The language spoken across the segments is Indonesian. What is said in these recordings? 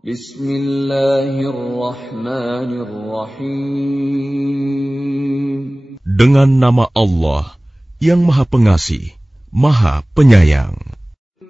Bismillahirrahmanirrahim. Dengan nama Allah yang Maha Pengasih, Maha Penyayang.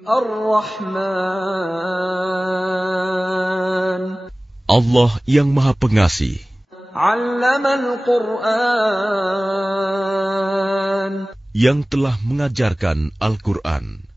Ar-Rahman. Allah yang Maha Pengasih. Allamal Quran. Yang telah mengajarkan Al-Quran.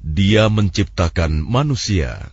Dia menciptakan manusia.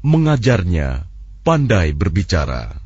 Mengajarnya pandai berbicara.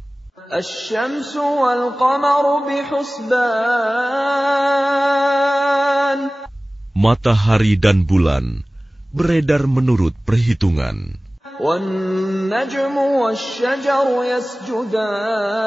Matahari dan bulan beredar menurut perhitungan. والنجم والشجر يسجدان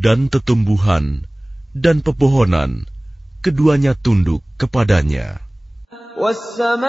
Dan tetumbuhan dan pepohonan, keduanya tunduk kepadanya. والسماء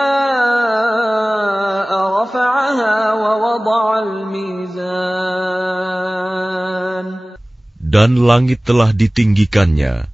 رفعها ووضع الميزان Dan langit telah ditinggikannya,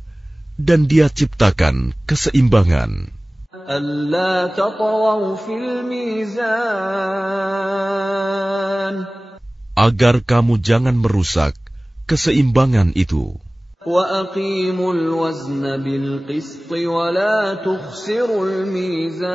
dan dia ciptakan keseimbangan. ألا تطغوا في الميزان Agar kamu jangan merusak keseimbangan itu. وأقيموا الوزن بالقسط ولا تخسروا الميزان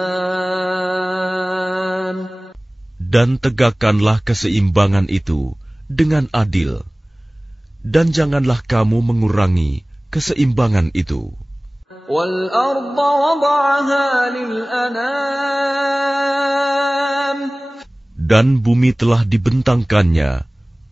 Dan tegakkanlah keseimbangan itu dengan adil. Dan janganlah kamu mengurangi keseimbangan itu. والأرض وضعها للأنام Dan bumi telah dibentangkannya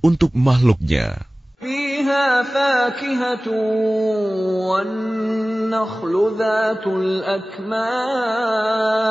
untuk makhluknya. فيها فاكهة والنخل ذات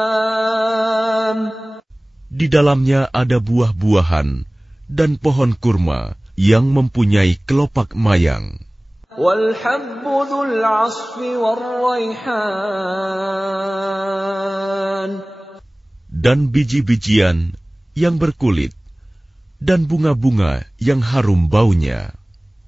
الأكمام Di dalamnya ada buah-buahan dan pohon kurma yang mempunyai kelopak mayang. والحب ذو العصف والريحان dan biji-bijian yang berkulit, dan bunga-bunga yang harum baunya.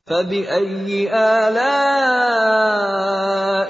فبأي آلاء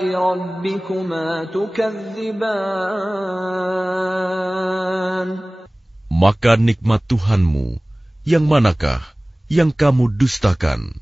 ربكما تكذبان Maka nikmat Tuhanmu, yang manakah yang kamu dustakan?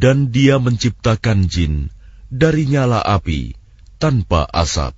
dan dia menciptakan jin dari nyala api tanpa asap.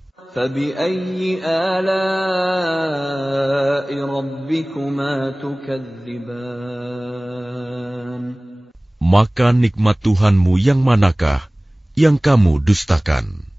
Maka nikmat Tuhanmu yang manakah yang kamu dustakan?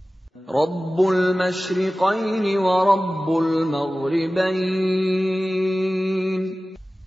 Rabbul wa Rabbul maghribain.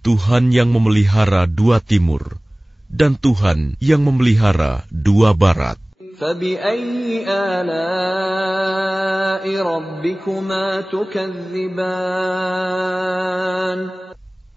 Tuhan yang memelihara dua timur, dan Tuhan yang memelihara dua barat.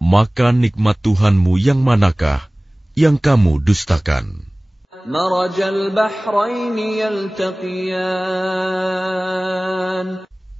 Maka nikmat Tuhanmu yang manakah yang kamu dustakan?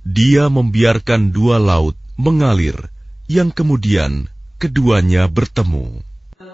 Dia membiarkan dua laut mengalir, yang kemudian keduanya bertemu.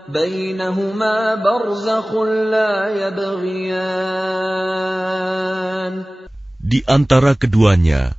بينهما برزخ لا يبغيان Di antara keduanya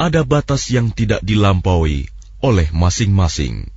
ada batas yang tidak dilampaui oleh masing-masing.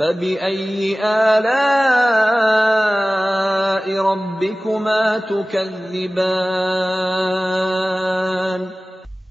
فبأي آلاء ربكما تكذبان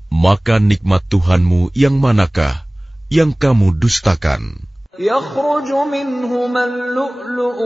Maka nikmat Tuhanmu yang manakah yang kamu dustakan? يخرج منهما اللؤلؤ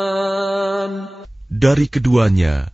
والمرجان Dari keduanya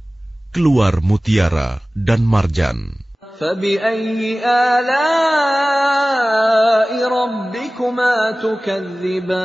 keluar mutiara dan marjan. فبأي آلاء ربكما تكذبان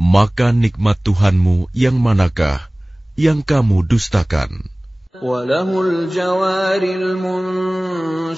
Maka nikmat Tuhanmu yang manakah yang kamu dustakan? وله الجوار المنشآت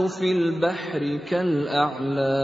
في البحر كالأعلام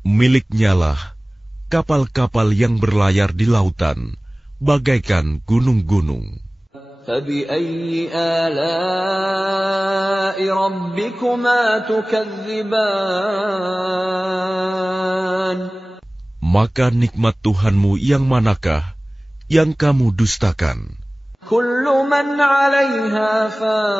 Miliknyalah kapal-kapal yang berlayar di lautan, bagaikan gunung-gunung. فبأي آلاء ربكما تكذبان Maka nikmat Tuhanmu yang manakah yang kamu dustakan?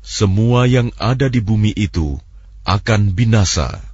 Semua yang ada di bumi itu akan binasa.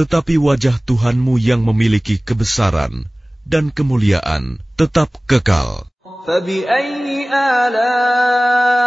Tetapi wajah Tuhanmu yang memiliki kebesaran dan kemuliaan tetap kekal. فبأي آلاء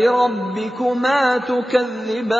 ربكما تكذبان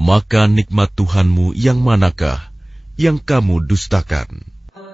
Maka nikmat Tuhanmu yang manakah yang kamu dustakan?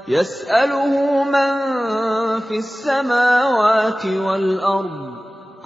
يسأله من في السماوات والأرض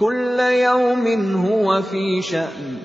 كل يوم هو في شأن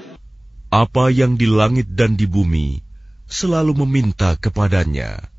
Apa yang di langit dan di bumi selalu meminta kepadanya.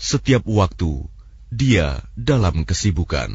Setiap waktu dia dalam kesibukan.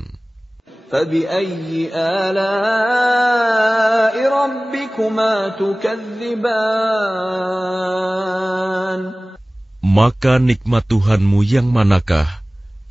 Maka nikmat Tuhanmu yang manakah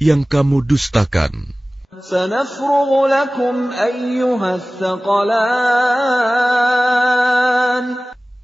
yang kamu dustakan?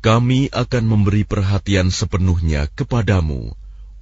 Kami akan memberi perhatian sepenuhnya kepadamu,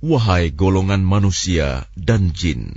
wahai golongan manusia dan jin.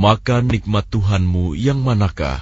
Maka nikmat Tuhanmu yang manakah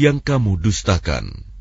yang kamu dustakan?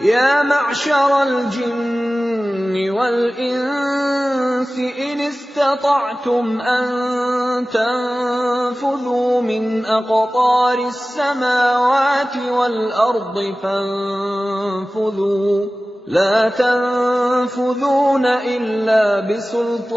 يا معشر الجن والإنس إن استطعتم أن تنفذوا من أقطار السماوات والأرض فانفذوا لا تنفذون إلا بسلطان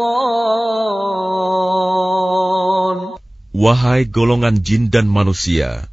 Wahai golongan jin dan manusia,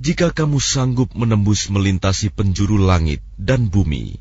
jika kamu sanggup menembus melintasi penjuru langit dan bumi,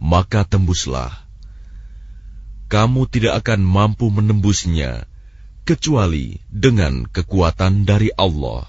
maka tembuslah. Kamu tidak akan mampu menembusnya kecuali dengan kekuatan dari Allah.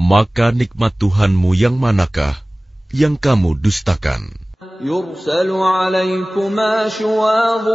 Maka nikmat Tuhanmu yang manakah yang kamu dustakan? يرسل عليكما شواظ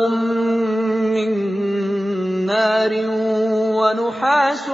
من نار ونحاس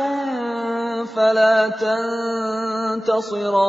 فلا تنتصران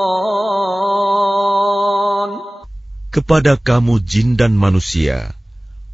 Kepada kamu jin dan manusia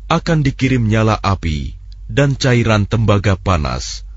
akan dikirim nyala api dan cairan tembaga panas,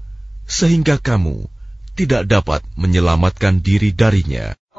sehingga kamu tidak dapat menyelamatkan diri darinya.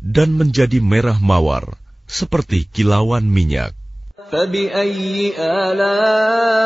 dan menjadi merah mawar seperti kilauan minyak, فبأي آلاء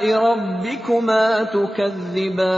ربكما تكذبان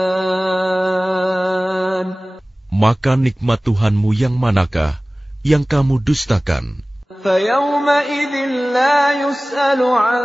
maka nikmat Tuhanmu yang manakah yang kamu dustakan? فيومئذ لا يسأل عن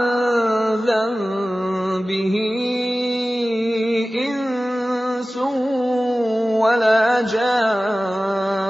ذنبه إنس ولا جان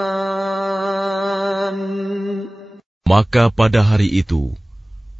Maka pada hari itu,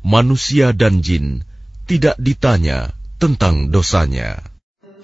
manusia dan jin tidak ditanya tentang dosanya.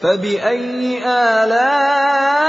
فبأي آلاء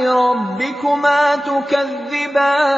ربكما تكذبان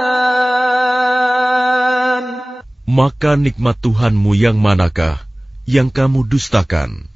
Maka nikmat Tuhanmu yang manakah yang kamu dustakan?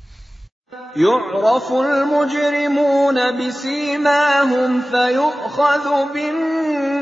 يعرف المجرمون بسيماهم فيؤخذ بالنواصي والأقدام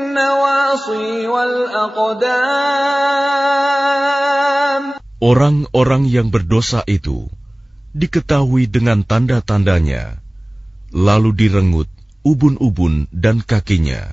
Orang-orang yang berdosa itu diketahui dengan tanda-tandanya, lalu direngut ubun-ubun dan kakinya.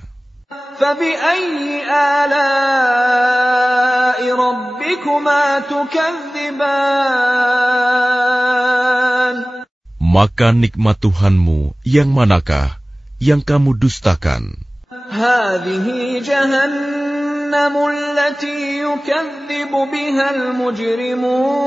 Maka nikmat Tuhanmu yang manakah yang kamu dustakan? هذه جهنم التي يكذب بها المجرمون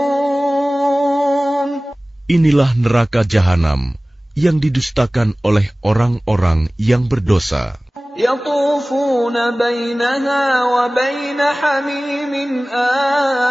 Inilah neraka jahanam yang didustakan oleh orang-orang yang berdosa. يطوفون بينها وبين حميم آن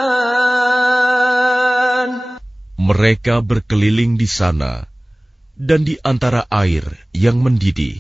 Mereka berkeliling di sana dan di antara air yang mendidih.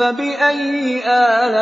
فبأي آلاء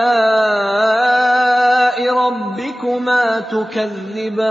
ربكما تكذبان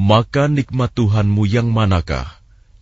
Maka nikmat Tuhanmu yang manakah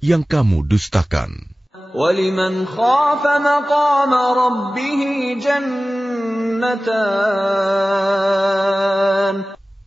yang kamu dustakan? ولمن خاف مقام ربه جنتان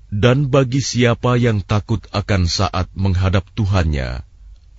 Dan bagi siapa yang takut akan saat menghadap Tuhannya,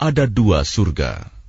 ada dua surga.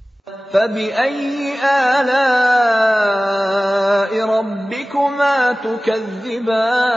فبأي آلاء ربكما تكذبان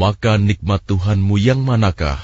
Maka nikmat Tuhanmu yang manakah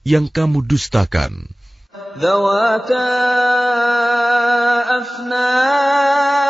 yang kamu dustakan? ذواتا أفنان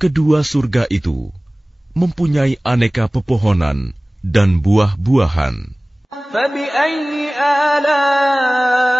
Kedua surga itu mempunyai aneka pepohonan dan buah-buahan. فبأي آلاء ربكما تكذبان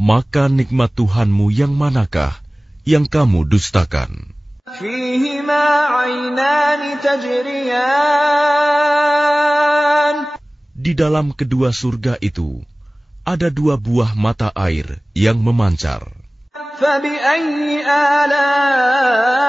Maka nikmat Tuhanmu yang manakah yang kamu dustakan? Di dalam kedua surga itu ada dua buah mata air yang memancar. فبأي آلاء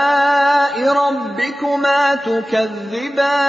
ربكما تكذبان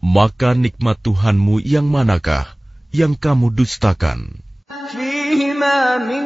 Maka nikmat Tuhanmu yang manakah yang kamu dustakan? فيهما من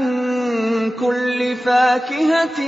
كل فاكهة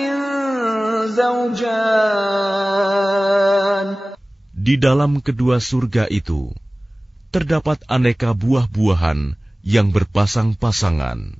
زوجان Di dalam kedua surga itu terdapat aneka buah-buahan yang berpasang-pasangan.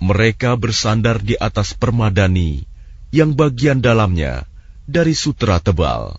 Mereka bersandar di atas permadani yang bagian dalamnya dari sutra tebal,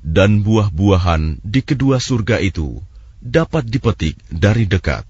dan buah-buahan di kedua surga itu dapat dipetik dari dekat.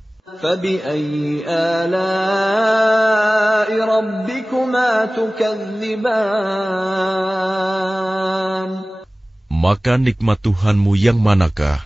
Maka nikmat Tuhanmu yang manakah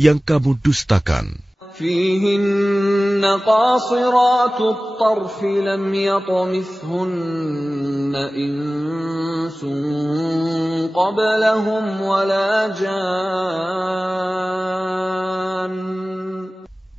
yang kamu dustakan? فيهن قاصرات الطرف لم يطمثهن إنس قبلهم ولا جان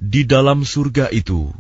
Di dalam surga itu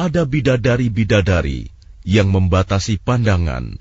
ada bidadari-bidadari yang membatasi pandangan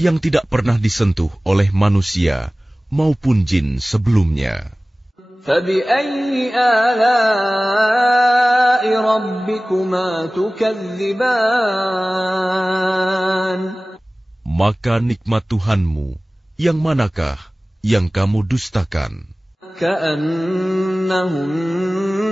yang tidak pernah disentuh oleh manusia maupun jin sebelumnya. فبأي آلاء ربكما تكذبان Maka nikmat Tuhanmu yang manakah yang kamu dustakan? كأنهن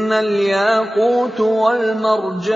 الياقوت والمرجان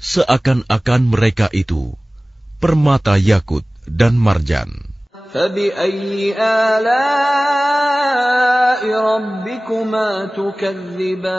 Seakan-akan mereka itu permata yakut dan marjan. فبأي آلاء ربكما تكذبان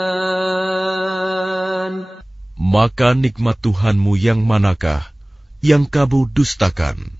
Maka nikmat Tuhanmu yang manakah yang kamu dustakan?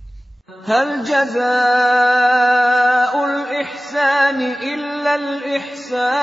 هل جزاء الإحسان إلا الإحسان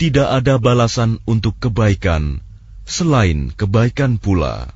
Tidak ada balasan untuk kebaikan selain kebaikan pula.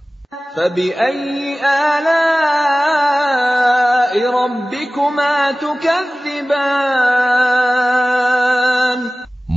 فبأي آلاء ربكما تكذبان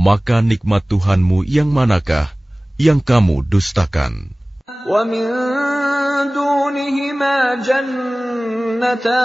Maka nikmat Tuhanmu yang manakah yang kamu dustakan? ومن دونهما جنتان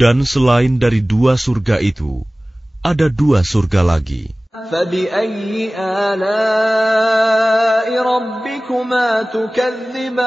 Dan selain dari dua surga itu, ada dua surga lagi. فبأي آلاء ربكما تكذبان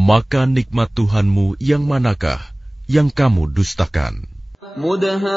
Maka nikmat Tuhanmu yang manakah yang kamu dustakan? مدهامتان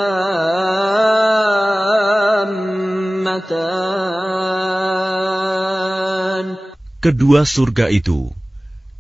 Kedua surga itu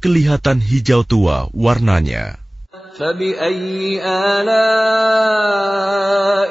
kelihatan hijau tua warnanya. فبأي آلاء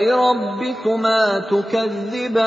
ربكما تكذبان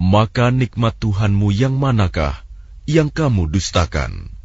Maka nikmat Tuhanmu yang manakah yang kamu dustakan?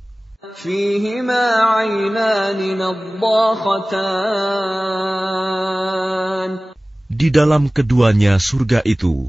فيهما عينان نضاختان Di dalam keduanya surga itu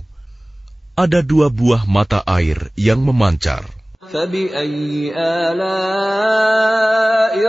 ada dua buah mata air yang memancar. فبأي آلاء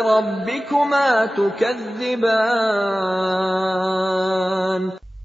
ربكما تكذبان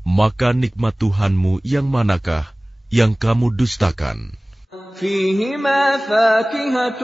Maka nikmat Tuhanmu yang manakah yang kamu dustakan? فيهما فاكهة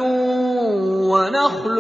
ونخل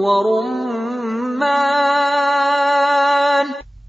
ورمان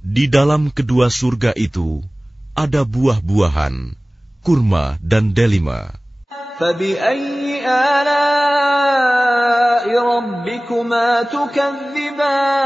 Di dalam kedua surga itu ada buah-buahan, kurma dan delima. فبأي آلاء ربكما تكذبان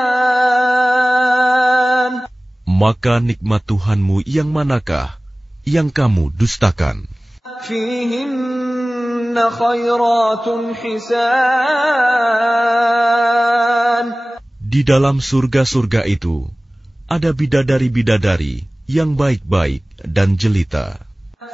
Maka nikmat Tuhanmu yang manakah yang kamu dustakan? فيهن خيرات حسان Di dalam surga-surga itu ada bidadari-bidadari yang baik-baik dan jelita.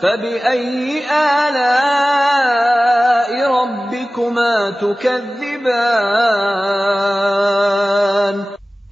فبأي آلاء ربكما تكذبان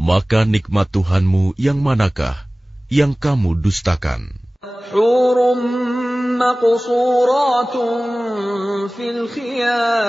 Maka nikmat Tuhanmu yang manakah yang kamu dustakan? حور مقصورات في الخيام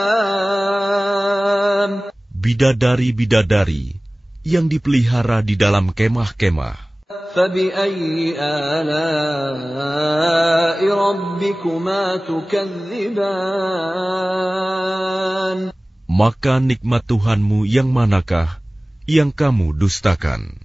Bidadari-bidadari yang dipelihara di dalam kemah-kemah. فبأي آلاء ربكما تكذبان Maka nikmat Tuhanmu yang manakah yang kamu dustakan?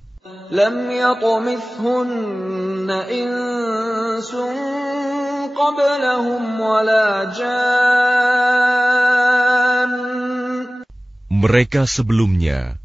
لم يطمثهن إنس قبلهم ولا جان Mereka sebelumnya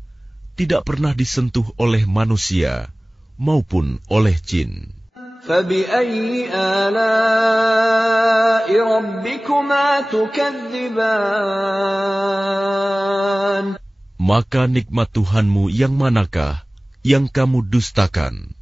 tidak pernah disentuh oleh manusia maupun oleh jin. فبأي آلاء ربكما تكذبان Maka nikmat Tuhanmu yang manakah yang kamu dustakan?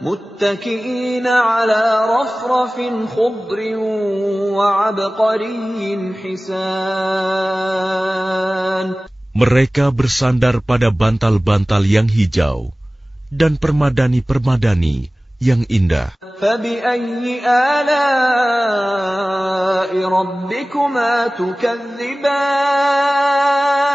متكئين على رفرف خضر وعبقري حسان Mereka bersandar pada bantal-bantal yang hijau dan permadani-permadani yang indah. فبأي آلاء ربكما تكذبان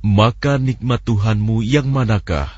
Maka nikmat Tuhanmu yang manakah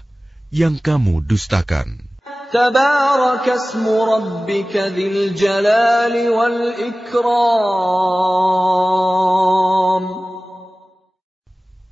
yang kamu dustakan? تبارك اسم ربك ذي الجلال والإكرام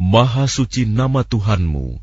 Maha suci nama Tuhanmu,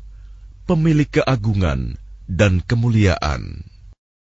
pemilik keagungan dan kemuliaan.